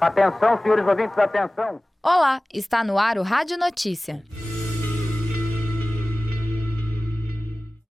Atenção, senhores ouvintes, atenção. Olá, está no ar o Rádio Notícia.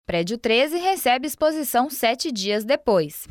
Prédio 13 recebe exposição sete dias depois.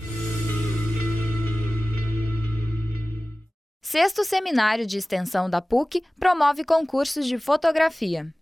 Sexto Seminário de Extensão da PUC promove concursos de fotografia.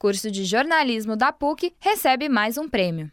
Curso de jornalismo da PUC recebe mais um prêmio.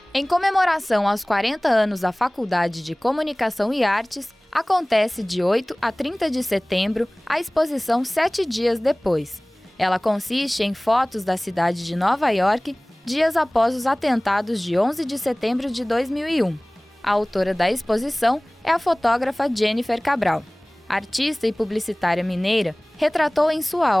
Em comemoração aos 40 anos da Faculdade de Comunicação e Artes, acontece de 8 a 30 de setembro a exposição Sete Dias Depois. Ela consiste em fotos da cidade de Nova York dias após os atentados de 11 de setembro de 2001. A autora da exposição é a fotógrafa Jennifer Cabral. Artista e publicitária mineira, retratou em sua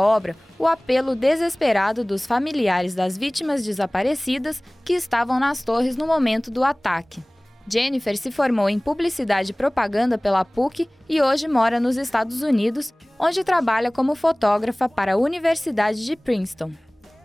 obra o apelo desesperado dos familiares das vítimas desaparecidas que estavam nas torres no momento do ataque. Jennifer se formou em publicidade e propaganda pela PUC e hoje mora nos Estados Unidos, onde trabalha como fotógrafa para a Universidade de Princeton.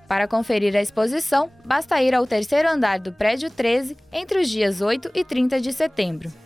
Para conferir a exposição, basta ir ao terceiro andar do prédio 13 entre os dias 8 e 30 de setembro.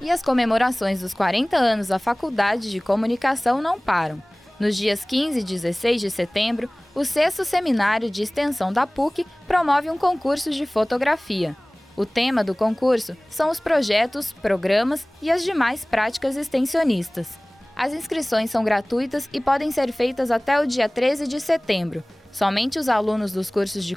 E as comemorações dos 40 anos da Faculdade de Comunicação não param. Nos dias 15 e 16 de setembro, o sexto seminário de extensão da PUC promove um concurso de fotografia. O tema do concurso são os projetos, programas e as demais práticas extensionistas. As inscrições são gratuitas e podem ser feitas até o dia 13 de setembro. Somente os alunos dos cursos de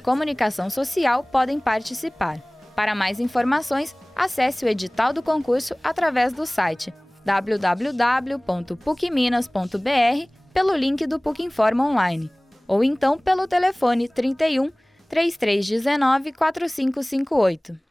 comunicação social podem participar. Para mais informações, acesse o edital do concurso através do site www.pucminas.br pelo link do PUC Informa Online ou então pelo telefone 31 3319 4558.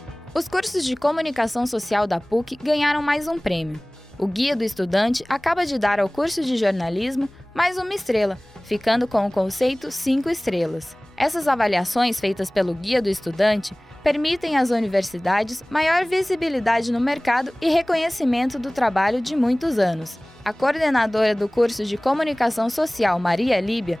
Os cursos de comunicação social da PUC ganharam mais um prêmio. O Guia do Estudante acaba de dar ao curso de jornalismo mais uma estrela, ficando com o conceito 5 estrelas. Essas avaliações feitas pelo Guia do Estudante permitem às universidades maior visibilidade no mercado e reconhecimento do trabalho de muitos anos. A coordenadora do curso de Comunicação Social, Maria Líbia,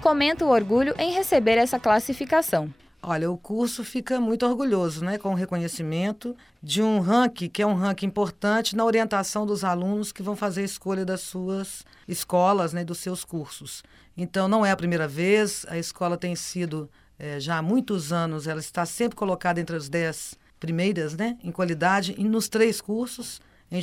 comenta o orgulho em receber essa classificação. Olha, o curso fica muito orgulhoso né, com o reconhecimento de um ranking, que é um ranking importante na orientação dos alunos que vão fazer a escolha das suas escolas, né, dos seus cursos. Então, não é a primeira vez, a escola tem sido, é, já há muitos anos, ela está sempre colocada entre as dez primeiras né, em qualidade nos três cursos em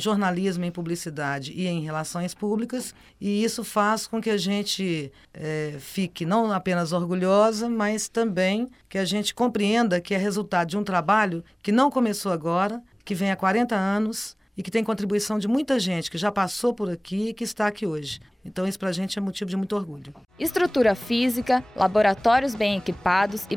jornalismo, em publicidade e em relações públicas, e isso faz com que a gente é, fique não apenas orgulhosa, mas também que a gente compreenda que é resultado de um trabalho que não começou agora, que vem há 40 anos e que tem contribuição de muita gente que já passou por aqui e que está aqui hoje. Então, isso para a gente é motivo de muito orgulho. Estrutura física, laboratórios bem equipados e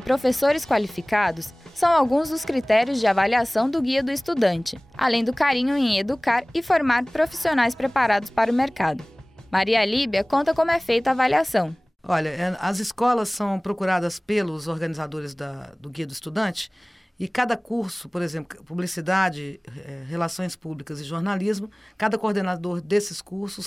professores qualificados são alguns dos critérios de avaliação do Guia do Estudante, além do carinho em educar e formar profissionais preparados para o mercado. Maria Líbia conta como é feita a avaliação. Olha, é, as escolas são procuradas pelos organizadores da, do Guia do Estudante e cada curso, por exemplo, publicidade, eh, relações públicas e jornalismo, cada coordenador desses cursos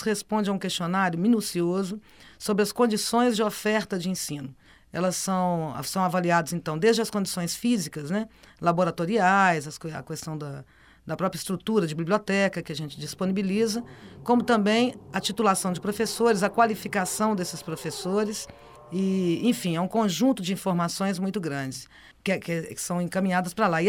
responde a um questionário minucioso sobre as condições de oferta de ensino. Elas são, são avaliadas, então, desde as condições físicas, né, laboratoriais, a questão da, da própria estrutura de biblioteca que a gente disponibiliza, como também a titulação de professores, a qualificação desses professores e, enfim, é um conjunto de informações muito grandes que, que, são encaminhadas para lá. E,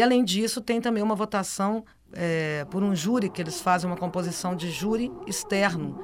além disso, tem também uma votação é, por um júri, que eles fazem uma composição de júri externo.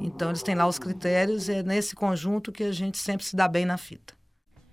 Então, eles têm lá os critérios, é nesse conjunto que a gente sempre se dá bem na fita.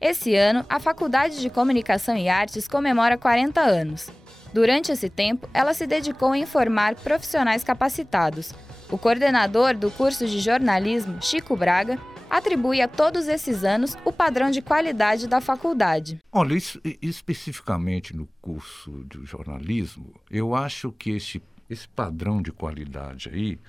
Esse ano, a Faculdade de Comunicação e Artes comemora 40 anos. Durante esse tempo, ela se dedicou a informar profissionais capacitados. O coordenador do curso de jornalismo, Chico Braga, atribui a todos esses anos o padrão de qualidade da faculdade. Olha, isso, especificamente no curso de jornalismo, eu acho que esse esse padrão de qualidade aí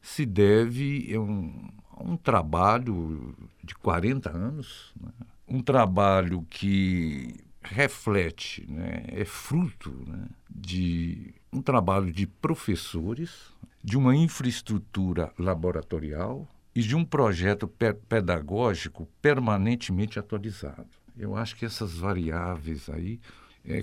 se deve a um, a um trabalho de 40 anos, né? um trabalho que reflete, né? é fruto né? de um trabalho de professores, de uma infraestrutura laboratorial e de um projeto pe pedagógico permanentemente atualizado. Eu acho que essas variáveis aí é,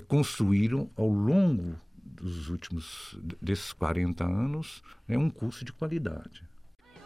construíram ao longo dos últimos desses 40 anos é um curso de qualidade.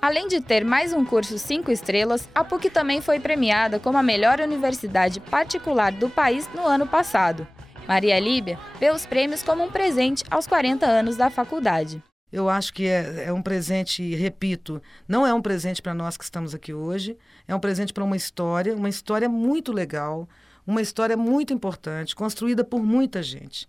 Além de ter mais um curso cinco estrelas, a PUC também foi premiada como a melhor universidade particular do país no ano passado. Maria Líbia vê os prêmios como um presente aos 40 anos da faculdade. Eu acho que é, é um presente, repito, não é um presente para nós que estamos aqui hoje, é um presente para uma história, uma história muito legal, uma história muito importante, construída por muita gente.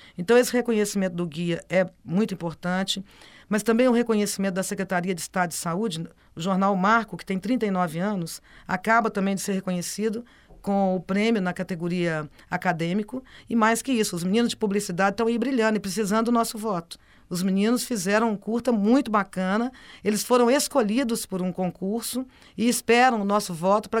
Então, esse reconhecimento do guia é muito importante, mas também o reconhecimento da Secretaria de Estado de Saúde, o jornal Marco, que tem 39 anos, acaba também de ser reconhecido com o prêmio na categoria acadêmico. E mais que isso, os meninos de publicidade estão aí brilhando e precisando do nosso voto. Os meninos fizeram um curta muito bacana, eles foram escolhidos por um concurso e esperam o nosso voto para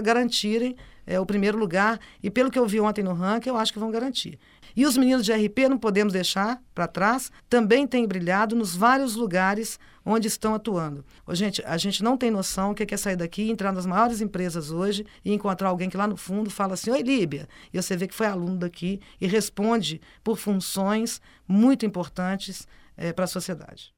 garantirem é, o primeiro lugar. E pelo que eu vi ontem no ranking, eu acho que vão garantir. E os meninos de RP, não podemos deixar para trás, também têm brilhado nos vários lugares onde estão atuando. Ô, gente, a gente não tem noção o que é sair daqui, entrar nas maiores empresas hoje e encontrar alguém que lá no fundo fala assim, oi Líbia, e você vê que foi aluno daqui e responde por funções muito importantes é, para a sociedade.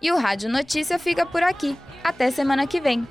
E o Rádio Notícia fica por aqui. Até semana que vem.